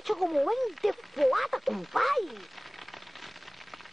hecho como 20 fogatas, compay.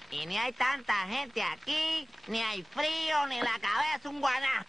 Y ni hay tanta gente aquí, ni hay frío, ni la cabeza un guaná.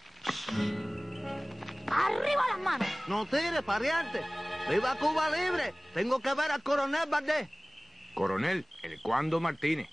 ¡Arriba las manos! No tires, pariente. ¡Viva Cuba Libre! Tengo que ver al coronel Valdés. Coronel, el Cuando Martínez.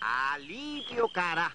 Alivio, cara.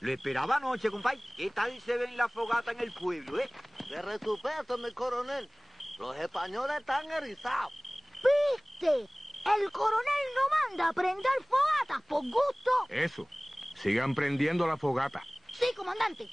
Lo esperaba anoche, compay. ¿Qué tal se ven la fogata en el pueblo, eh? De respeto, mi coronel. Los españoles están erizados. El coronel no manda a prender fogatas por gusto. Eso. Sigan prendiendo la fogata. Sí, comandante.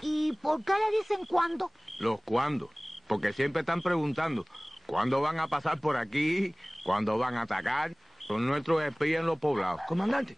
¿Y por qué le dicen cuándo? Los cuándo. Porque siempre están preguntando cuándo van a pasar por aquí, cuándo van a atacar. Son nuestros espías en los poblados. Comandante,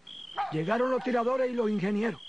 llegaron los tiradores y los ingenieros.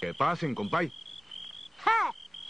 Que pasen, compay.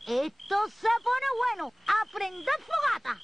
Esto se pone bueno. ¡A prender fogata!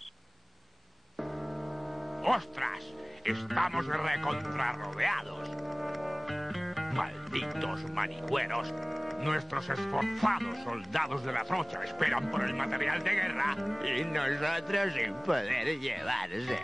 ¡Ostras! Estamos recontrarrodeados. Malditos marihueros. Nuestros esforzados soldados de la trocha esperan por el material de guerra. Y nosotros sin poder llevárselos.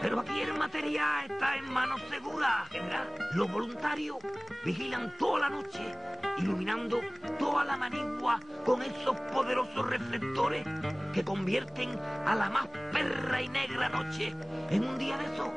Pero aquí el material está en manos seguras, general. Los voluntarios vigilan toda la noche, iluminando toda la manigua con esos poderosos reflectores que convierten a la más perra y negra noche en un día de sol.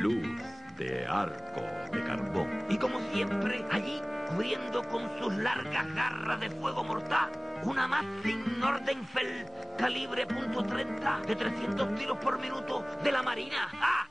Luz de arco de carbón. Y como siempre, allí, cubriendo con sus largas garras de fuego mortal, una Maxim Nordenfeld calibre .30 de 300 tiros por minuto de la Marina. ¡Ah!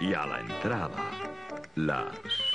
Y a la entrada, la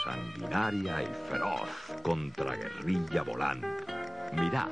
sanguinaria y feroz contraguerrilla volante. Mirad.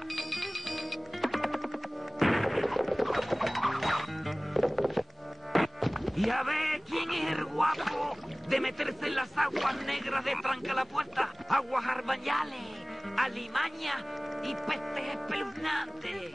Y a ver quién es el guapo de meterse en las aguas negras de Tranca la Puerta, aguas arbañales, alimañas y pestes espeluznantes.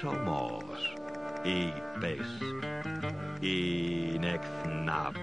Somos hipes inexnables.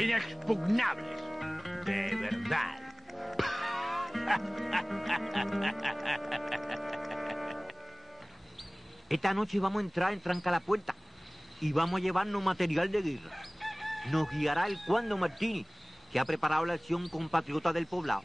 Inexpugnables. De verdad. Esta noche vamos a entrar en Tranca la Puerta y vamos a llevarnos material de guerra. Nos guiará el Cuando Martini, que ha preparado la acción compatriota del poblado.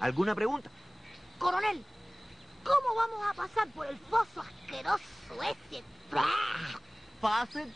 ¿Alguna pregunta? Coronel, ¿cómo vamos a pasar por el foso asqueroso ese? Fácil.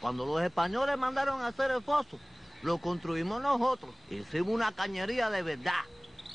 Cuando los españoles mandaron a hacer el foso, lo construimos nosotros. Hicimos una cañería de verdad.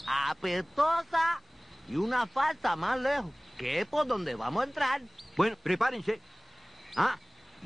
Apestosa y una falsa más lejos, que es por donde vamos a entrar. Bueno, prepárense. Ah,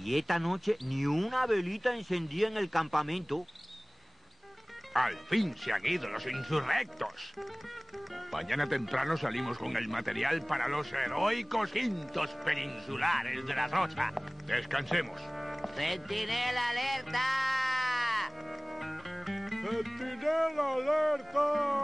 y esta noche ni una velita encendida en el campamento. Al fin se han ido los insurrectos. Mañana temprano salimos con el material para los heroicos quintos peninsulares de la Rocha. Descansemos. ¡Centinela alerta! ¡Centinela alerta!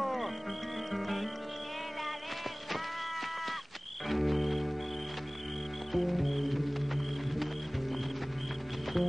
Aquí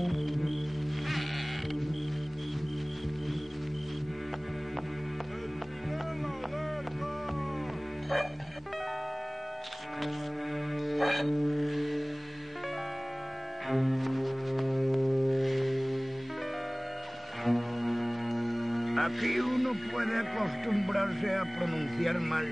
uno puede acostumbrarse a pronunciar mal,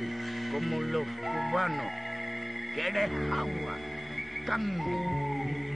como los cubanos. Que eres agua, cambio,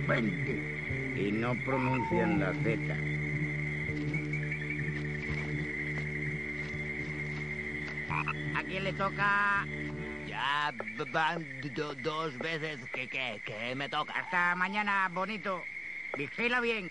vente. Y no pronuncian la Z. ¿A quién le toca? Ya van do- dos veces que, que, que me toca. Hasta mañana, bonito. Vigila bien.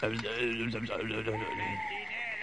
¡Centinela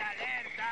alerta!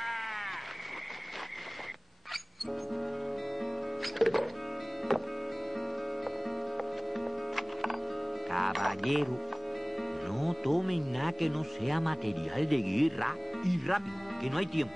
Caballero, no tomen nada que no sea material de guerra y rápido, que no hay tiempo.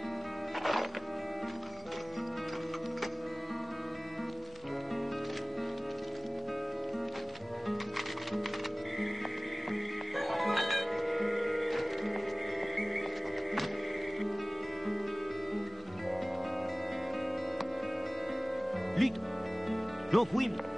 Listo. No fuimos.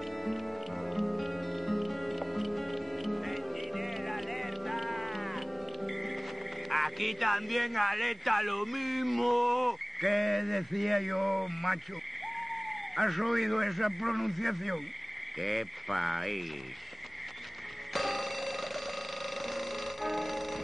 Aquí también alerta lo mismo. ¿Qué decía yo, macho? ¿Has oído esa pronunciación? ¡Qué país!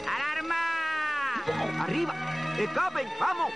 ¡Alarma! ¡Arriba! ¡Escapen! ¡Vamos!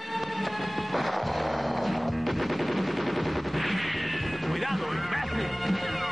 ¡Cuidado, imbécil!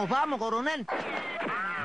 Nos vamos, coronel.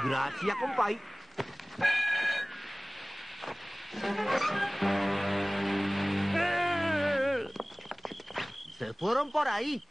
Gracias, compay. Se fueron por ahí.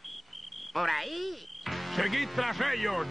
Por ahí. ¡Seguid tras ellos!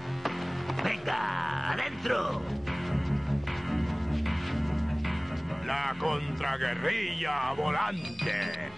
Venga, adentro. La contraguerrilla volante.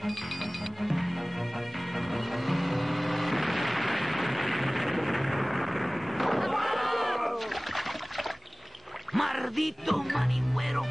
Maldito manigüero.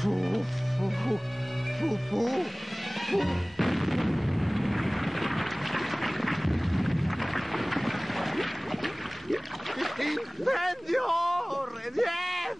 Fu, fu, fu, fu, fu, fu. ¡Incendio! ¡Rediez!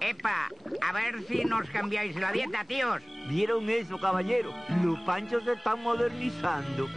Epa, a ver si nos cambiáis la dieta, tíos. ¿Vieron eso, caballero? Los panchos se están modernizando.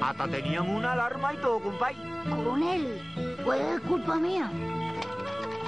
Hasta tenían una alarma y todo, compay. Coronel, pues es culpa mía.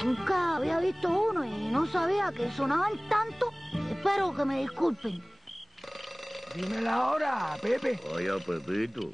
Nunca había visto uno y no sabía que sonaban tanto. Espero que me disculpen. Dime la hora, Pepe. Vaya, Pepito.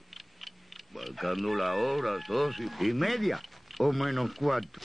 Marcando la hora, dos y, media o menos cuatro.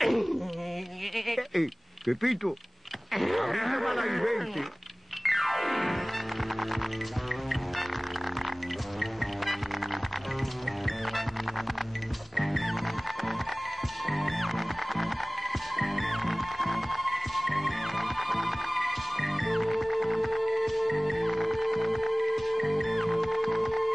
Eh, eh, Pepito, a mí me va a dar 20